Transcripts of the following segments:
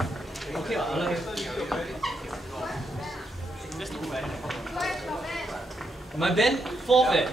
Okay, I'll My Ben, forfeit.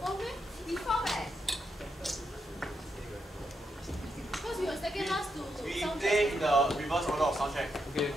Forfeit? We forfeit. We in the reverse order of soundtrack. Okay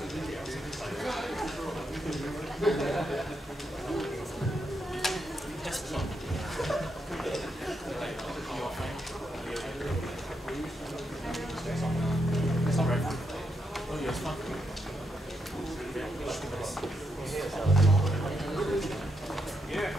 okay.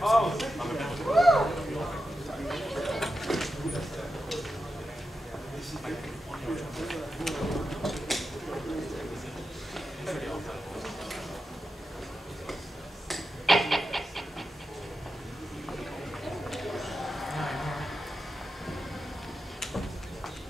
Uh,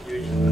hi,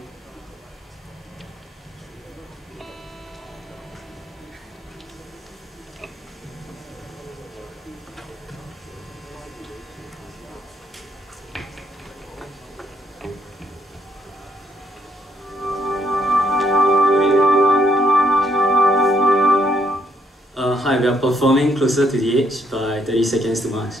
we are performing Closer to the Edge by 30 Seconds to Mars.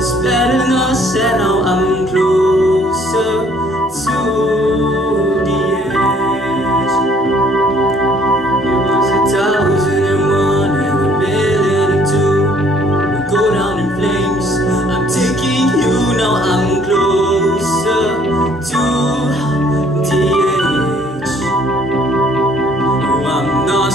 It's better now I'm closer to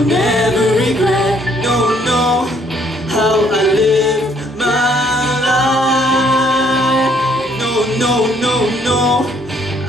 I will never regret. No, no, how I lived my life. No, no, no, no,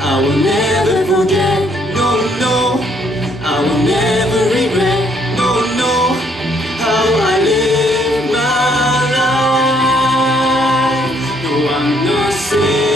I will never forget. No, no, I will never regret. No, no, how I lived my life. No, I'm not saying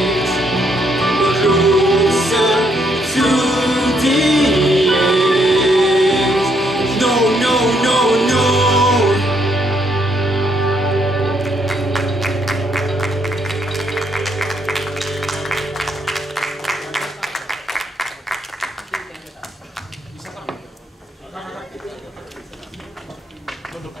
don't a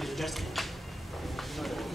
These